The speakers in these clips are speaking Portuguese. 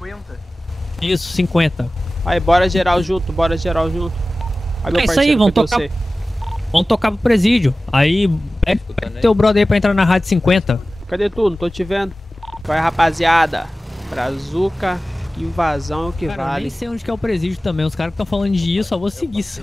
50? Isso, 50. Aí, bora geral junto, bora geral junto. Aí, meu É isso aí, cadê tocar- você? Vamos tocar pro presídio. Aí, pega, pega teu brother aí pra entrar na rádio 50. Cadê tu? Não tô te vendo. É, rapaziada? Brazuca, invasão é o que Cara, eu vale. nem sei onde que é o presídio também. Os caras que estão falando disso, só vou seguir só.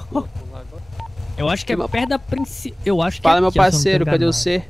Eu acho que é perto da principal. Eu acho que Fala, é meu eu parceiro, cadê você?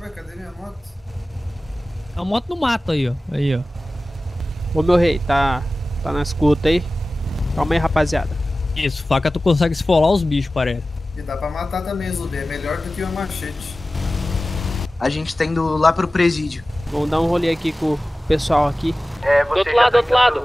Ué, cadê minha moto? É uma moto no mato aí, ó. Aí, ó. Ô, meu rei, tá, tá na escuta aí? Calma aí, rapaziada. Isso, faca tu consegue esfolar os bichos, parece. E dá pra matar também, Zubê. É melhor do que uma machete. A gente tá indo lá pro presídio. Vamos dar um rolê aqui com o pessoal aqui. É, Do outro lado, do outro lado.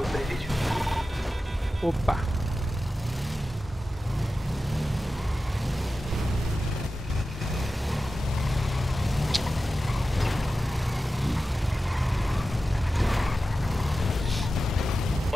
Opa.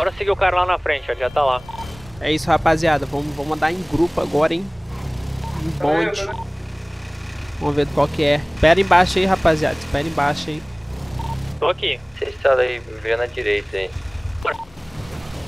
Bora seguir o cara lá na frente, ó, já tá lá. É isso, rapaziada. Vamos, vamos andar em grupo agora, hein? Em bonde. Vamos ver qual que é. Espera embaixo aí, rapaziada. Espera embaixo aí. Tô aqui. Vocês estão aí, vê na direita aí.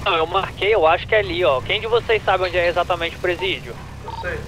Não, eu marquei, eu acho que é ali, ó. Quem de vocês sabe onde é exatamente o presídio? Eu sei.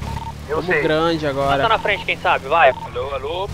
Eu Vamos grande Passa agora. na frente, quem sabe, vai. Alô, alô?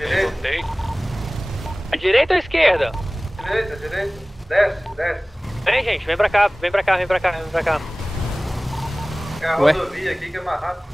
A direita ou esquerda? direita, direita. Desce, desce. Vem, gente, vem pra cá, vem pra cá, vem pra cá, vem pra cá. É a Ué? rodovia aqui que é mais rápido.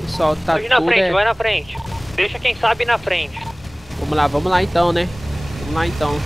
Pessoal, tá ir na tudo frente, é... vai na frente. Deixa quem sabe ir na frente. Vamos lá, vamos lá então, né? Vamos lá então.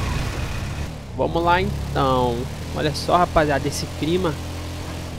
Vamos lá então. Olha só, rapaziada, esse clima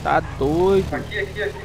tá doido. Aqui, aqui, aqui.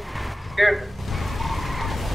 Esquerda.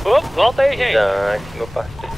Ô, volta aí, gente. Dante, meu parceiro.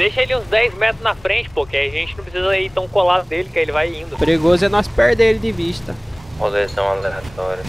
Deixa ele uns 10 metros na frente, pô, que aí a gente não precisa ir tão colado dele, que aí ele vai indo. Perigoso é nós perder ele de vista. Rolezão aleatório.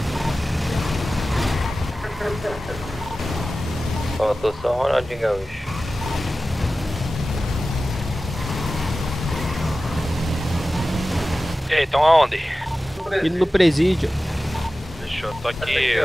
Faltou só o Ronaldinho Gaúcho. E aí, estão aonde? Indo no presídio. Deixa eu tô aqui.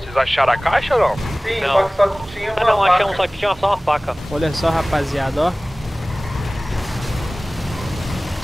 Vocês acharam a caixa ou não? Sim, Não. só que só tinha uma Ah não, faca. achamos só que tinha só uma faca. Olha só, rapaziada, ó.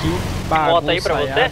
Que moto aí pra você?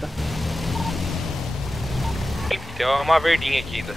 Tem uma verdinha aqui ainda.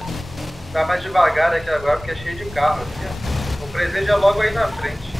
Tá mais devagar aqui agora porque é cheio de carro. Aqui, ó. O presídio é logo aí na frente.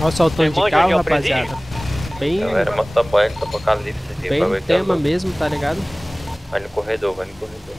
Olha só o tanto de carro, é rapaziada. Bem, Galera, apocalipse aqui bem pra é tema louco. mesmo, tá ligado? Vai no corredor, vai no corredor.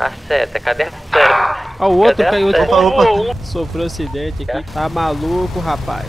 A seta, cadê a seta? Ó, o outro caiu? Ô, um- sofreu acidente aqui. Tá maluco, rapaz.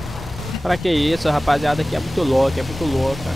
Pra que isso, rapaziada? Aqui é muito louco, é muito louca.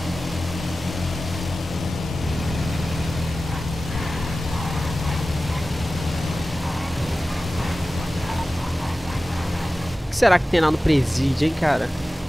O que será que tem lá no presídio, hein, cara?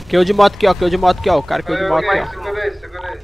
Caiu de moto aqui, ó. Caiu de moto aqui, ó. O cara caiu de moto aqui, ó. Segura aí, segura aí.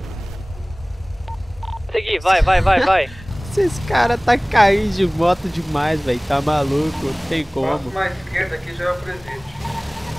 Seguir, vai, vai, vai, vai. Esse cara tá caindo de moto demais, velho. Tá maluco, não tem como. Esquerda aqui já é o presídio.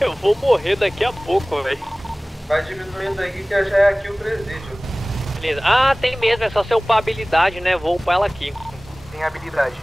Eu vou morrer daqui a pouco, velho. Vai diminuindo aqui que já é aqui o presídio. Beleza. Ah, tem mesmo, é só você upar a habilidade, né? Vou upar ela aqui. Tem habilidade.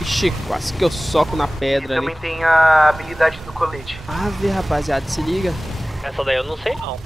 Ixi, quase que eu soco na pedra ali. Também tem a habilidade do colete. Ave, rapaziada, se liga. Essa daí eu não sei não.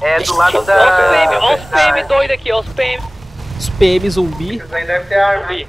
É do lado Ó os PM, ó os da. PM doido aqui, ó os PM. Os PM zumbi, Esses aí deve ter arma. Zumbi.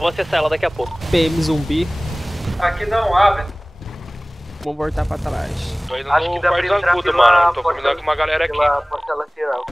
Vou acessar ela daqui a pouco. PM zumbi. Aqui não abre. Vamos voltar pra trás. Tô indo Acho no que dá pra quarto pela mano. Tô porta- combinando com uma galera aqui. Pela porta lateral.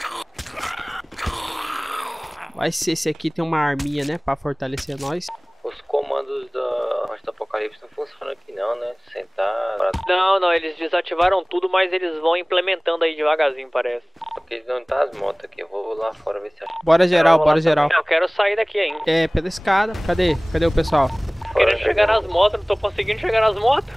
Vai ser esse aqui tem uma arminha, né? Pra fortalecer nós. Os comandos da Rocha do Apocalipse não funcionam aqui não, né? Sentar, Não, não, eles desativaram tudo, mas eles vão implementando aí devagarzinho, parece. Porque eles não tá as motos aqui. Eu vou lá fora ver se acha. Bora geral, bora geral. também. Eu quero sair daqui ainda. É, pela escada. Cadê? Cadê o pessoal? Querendo chegar nas motos, não tô conseguindo chegar nas motos.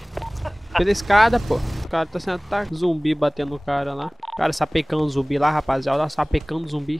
Pela escada, pô. O cara tá sendo tá zumbi batendo no cara lá. O cara sapecando zumbi lá, rapaziada. Sapecando zumbi.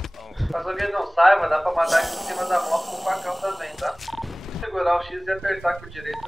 Caso alguém não saiba, dá pra matar aqui em cima da moto com o facão também, tá? Segurar o X e apertar com o direito.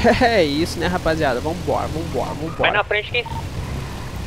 É isso, né, rapaziada? Vambora, vambora, Vai vambora. na frente quem.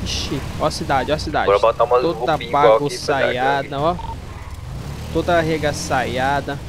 Ixi, ó a cidade, ó a cidade. Bora botar umas Toda bagunçaiada, ó. Toda arregaçaiada.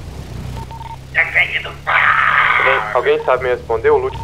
Alguém sabe me responder? O loot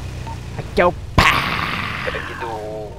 Aqui é o, Aqui do.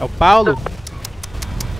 é o Paulo?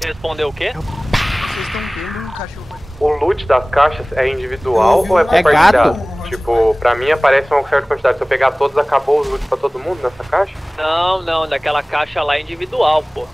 Respondeu o quê? Vocês estão vendo um cachorro ali. O loot das caixas é individual ou é É compartilhado? Tipo, pra mim aparece uma certa quantidade. Se eu pegar todos, acabou os loot pra todo mundo nessa caixa? Não, não, daquela caixa lá é individual, pô.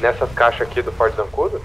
Nessas caixas aqui do Forte Zancudo?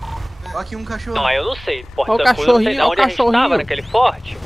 Ó, aqui um cachorro. Não, aí eu não sei. Porta o eu não sei cachorrinho, o onde a gente cachorrinho. tava, naquele forte.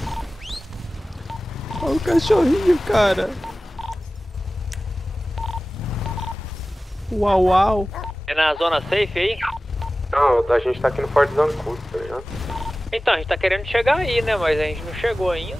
Olha o cachorrinho, cara. Uau, uau. É na zona safe aí? Não, a gente tá aqui no Forte Zancudo, tá ligado? Então, a gente tá querendo chegar aí, né? Mas a gente não chegou ainda.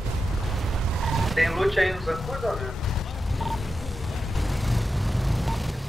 Tem loot aí no Zancudo, ou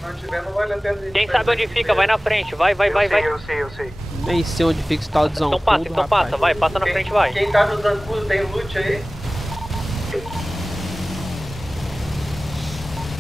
não? Se não tiver, não vale a pena. Quem sabe onde fica, vai na frente. Vai, vai, eu vai, sei, vai. eu sei, eu sei. Nem sei onde fica esse tal de Então passa, então rapaz. passa, vai, passa na Quem- frente, vai. Quem tá no Zancudo tem loot aí?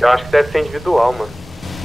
Eu acho que deve ser individual, mano.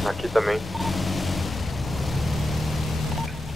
Aqui também.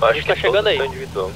Eu acho que tá chegando todos aí. individual.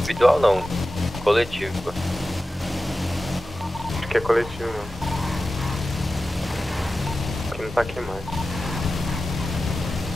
Individual não. Coletivo. Acho que é coletivo, mano. Não tá aqui mais.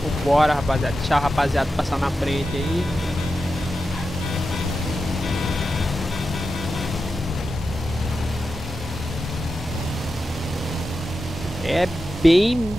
Vambora, rapaziada. Deixa a rapaziada passar na frente aí. É bem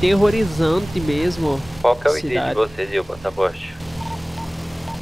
terrorizante mesmo. Qual que é o ID de vocês e o passaporte?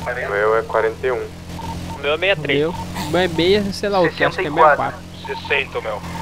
O meu é 41. O meu é O 63. meu, o meu é meia, sei lá o que, acho que é 64. 64. 60, meu.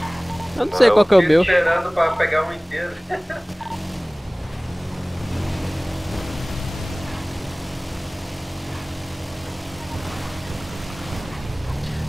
Eu não sei qual que é o meu. Esperando pra pegar um inteiro.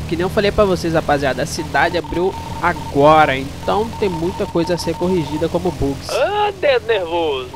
Que nem eu falei pra vocês, rapaziada, a cidade abriu agora, então tem muita coisa a ser corrigida como bugs. Ah, dedo nervoso.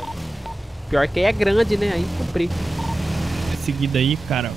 Pior que aí é grande, né? Aí cumpri. Seguida aí, cara.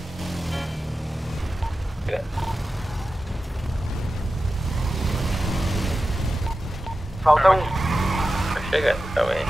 Falta um. Tá chegando, calma aí.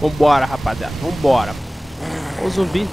Vambora, rapaziada, vambora. Ó o zumbi.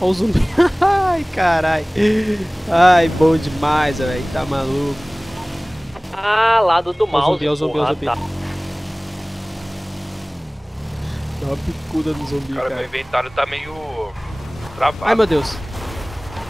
Ó o zumbi. Ai, carai. Ai, bom demais, velho. Tá maluco. Ah, lado do mouse. zumbi, ó o zumbi, ó o zumbi. tá. Dá uma picuda no zumbi, Cara, meu cara. inventário tá meio. travado. Ai, meu Deus.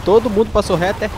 Todo mundo passou reto, é?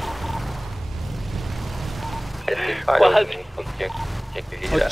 Quase. Tinha, tinha que Ó o virar.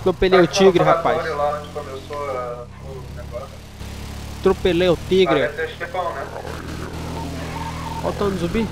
Tigre. Atropelei o tigre, rapaz. Laboratório Lá onde começou a- o negócio. Atropelei o tigre. Parece chefão, né? Ó o tanto de zumbi.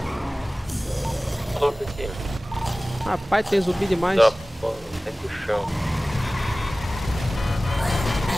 Rapaz, tem zumbi demais. Pô, tem pro chão.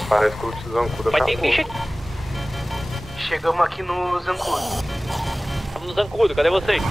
Parece que o Zancudo Mas tem bicho aqui. Chegamos aqui no Zancudo. Estamos no Zancudo, cadê vocês?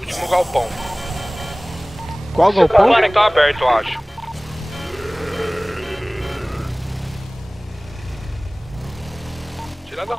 Último galpão. Qual galpão? Agora tá aberto, eu acho. Tira da.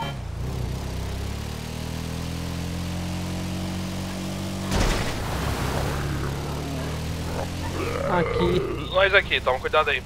Aqui. Nós aqui, toma cuidado aí.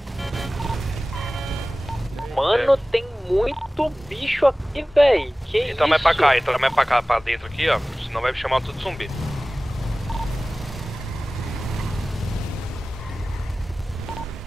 Mano, tem muito bicho aqui, véi. Que Entra mais isso? pra cá, entra mais pra cá, pra dentro aqui, ó. Senão vai chamar tudo zumbi.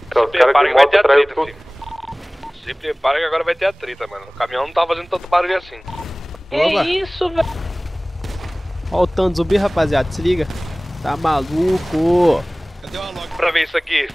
Então, os caras prepara de que vai moto ter traiu atrito, tudo. filho. Se prepara que agora vai ter atrita, mano. O caminhão não tá fazendo tanto barulho assim. Que Oba. isso, velho? Ó o tanto de zumbi, rapaziada. Se liga. Tá maluco. Pra ver isso aqui.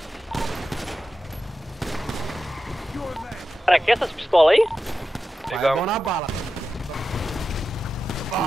Pra que essas pistolas aí? Legal.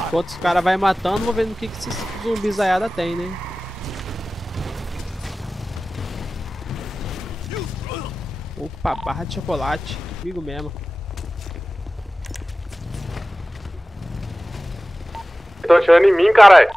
Enquanto os caras vai matando, vou vendo o que, que esses zumbis zaiada tem, né? Opa, barra de chocolate. Comigo mesmo. Estão atirando em mim, caralho.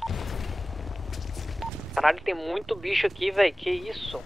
Caralho, tem muito bicho aqui, velho. Que isso?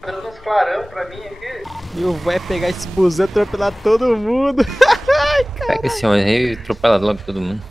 Dando uns clarão pra mim aqui. E o vai pegar esse busão e atropelar todo mundo. Pega esse homem aí e atropela logo todo mundo.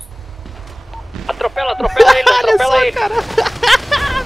Atropela, atropela ele, atropela ele.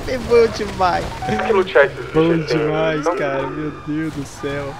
É bom demais. Que loot é esses Bom bichos demais, cara. Meu Deus do céu.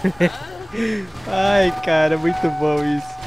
Ai, cara, muito bom isso.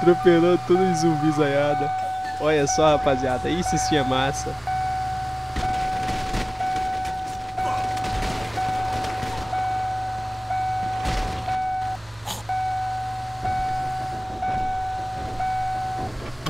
Atropelou tudo em zumbi zaiada. Olha só, rapaziada. Isso sim é massa.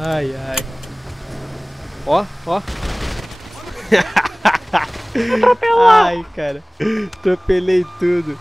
Ai, ai. Ó, ó. Ai, cara. Atropelei tudo.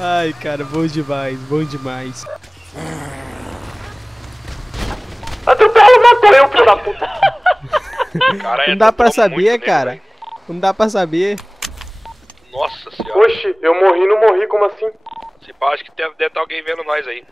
Ai, cara, bom demais, bom demais. Atropela, matou eu, filho da puta. Cara, Não dá pra saber, cara. Não dá pra saber. Nossa senhora. Oxi, eu morri, não morri, como assim? Se pá, acho que deve estar alguém vendo nós aí.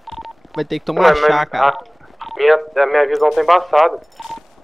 Vai ter que tomar mas chá, cara. a minha, a minha visão tá embaçada.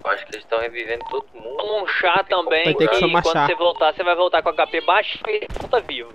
Eu acho que eles estão revivendo todo mundo. Toma um chá também, Vai ter que e tomar quando chá. você voltar, você vai voltar com HP baixo e volta vivo.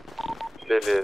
Beleza.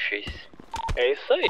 Tá X. É isso aí.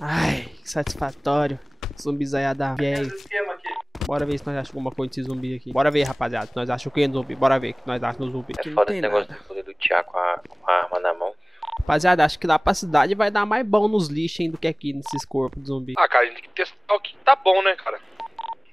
Ai, que satisfatório. Zumbizaiada velho. Esse esquema aqui. Bora ver se nós achamos alguma coisa desse zumbi aqui. Bora ver, rapaziada. se Nós achamos o que no zumbi? Bora ver o que nós achamos no zumbi. É foda esse negócio nada. de poder lutear com a, com a arma na mão. Rapaziada, acho que lá pra cidade vai dar mais bom nos lixos hein, do que aqui nesses corpos de zumbi. Ah, cara, a gente tem que testar o que tá bom, né, cara?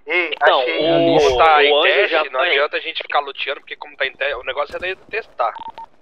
Ei, Então, achei. o- Como tá em o anjo teste, já não foi. adianta a gente ficar luteando, porque como tá em teste, o negócio é daí testar.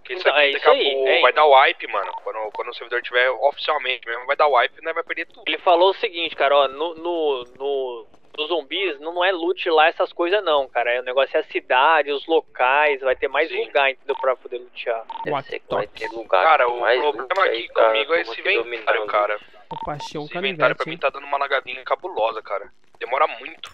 Porque isso Então, aqui é daqui isso aí, é vai dar wipe, mano. Quando, quando o servidor tiver oficialmente mesmo, vai dar wipe nós vai perder tudo. Ele falou o seguinte, cara, ó, no, no, no, nos zumbis não é loot lá essas coisas não, cara. É, o negócio é a cidade, os locais, vai ter mais Sim. lugar, entendeu, pra poder the vai ter lugar Cara, o mais problema aqui comigo é esse inventário, cara. Opa, achei um Esse inventário pra canivete, mim tá dando uma lagadinha cabulosa, cara. Demora muito.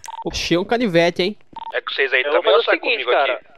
Achei um canivete, hein? É com vocês aí Eu também ou fazer só o é seguinte, comigo cara. aqui?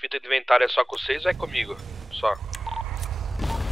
Fita de inventário é só com vocês ou é comigo? Só.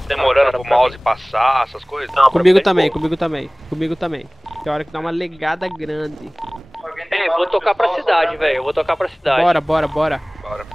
Demorando pro mouse passar, essas coisas? Não, Comigo mim de também, comigo também. Comigo também. Tem hora que dá uma legada grande. É, vou tocar pra cidade, velho. Eu vou tocar pra cidade. Bora, bora, bora. Bora.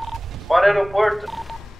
Bora aeroporto.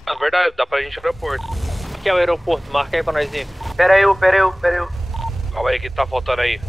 Na verdade, dá pra gente aeroporto. Aqui é o aeroporto, marca aí pra nós ir. Pera eu, pera eu, pera eu. Calma aí, o que tá faltando aí?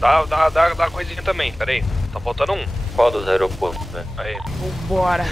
Dá, dá, dá, dá coisinha também, pera aí. Tá faltando um. Qual dos aeroportos, né? Aí. Bora.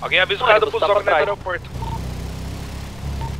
Alguém avisa o cara do tá busão pra que do trás. aeroporto.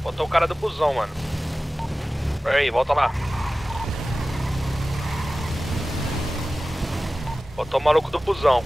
Botou o cara do busão, mano. Pera aí, volta lá. Botou o maluco do busão.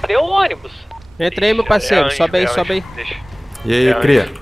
Cadê o ônibus? Entra aí, meu parceiro. é anjo, sobe aí, é sobe aí. E aí, É, cria?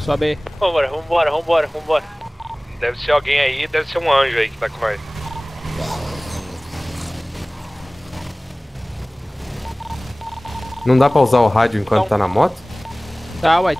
Sobe aí. Vambora, vambora, vambora, vambora. Deve ser alguém aí, deve ser um anjo aí que tá com nós. Não dá pra usar o rádio enquanto tá na moto? Tá, uai.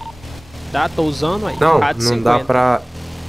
Tá, tô usando, uai. Não, Rádio não dá 50. pra.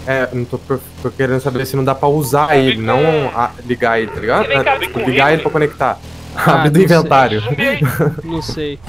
É, não tô, tô querendo saber se não dá pra usar ele, não a- ligar ele, tá ligado? Cá, É, tipo, comigo. ligar ele pra conectar. Ah, Abre do sei. inventário. Aí. Não sei.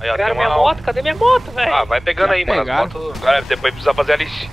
Aí, ó, tem Pegaram minha uma... moto? Cadê minha moto, velho? Ah, vai pegando Já aí, mano. pegaram. Bota... o- Galera, depois precisa fazer a lista.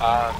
Ah,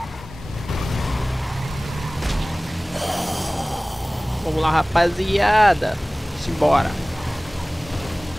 Vamos lá, rapaziada. Simbora.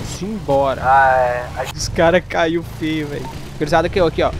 Simbora. Ah, é. Os caras caiu feio, velho. Cruzado aqui, ó, aqui, ó.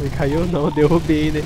Ele caiu não, derrubei, né?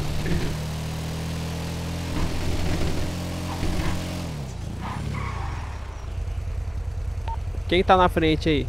Quem tá na frente aí?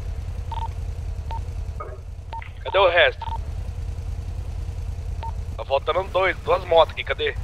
cadê o resto? Tá faltando dois, duas motos aqui, cadê?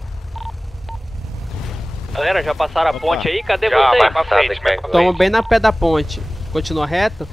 Galera, já passaram a ponte aí? Cadê Já, vai vocês? pra frente, vai pra Tamo frente. bem na pé da ponte. Continua reto?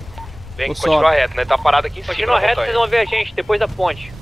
Vem, continua sobe? reto, né? Tá parado aqui em cima. Continua reto, vocês vão ver a gente depois da ponte.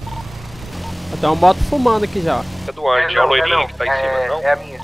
Tem uma moto fumando aqui já. É do anjo, é, o não, loirinho não, que tá em é, cima, não? É a minha.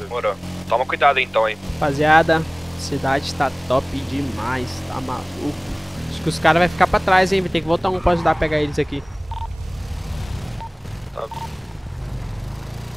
Demorou. Toma cuidado aí, então, hein. Rapaziada, cidade tá top demais, tá maluco. Acho que os caras vão ficar pra trás, hein? Vai ter que voltar um pra ajudar a pegar eles aqui.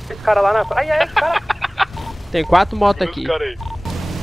Esse cara lá na frente. Ai, ai, cara. Tem quatro motos Os aqui.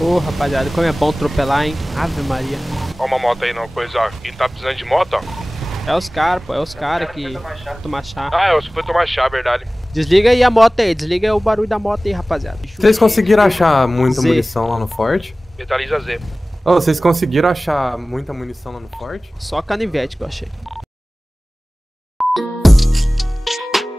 Ô, rapaziada, como é bom atropelar, hein? Ave Maria. Ó uma moto aí, não, coisa, ó. Quem tá precisando de moto, ó. É os caras, pô, é os caras que Tomar chá. tomar chá. Ah, eu fui tomar chá, verdade. Desliga aí a moto aí, desliga o barulho da moto aí, rapaziada. Vocês conseguiram achar muita Z. munição lá no forte? Metaliza Z. Ô, vocês conseguiram achar muita munição lá no forte? Só canivete que eu achei.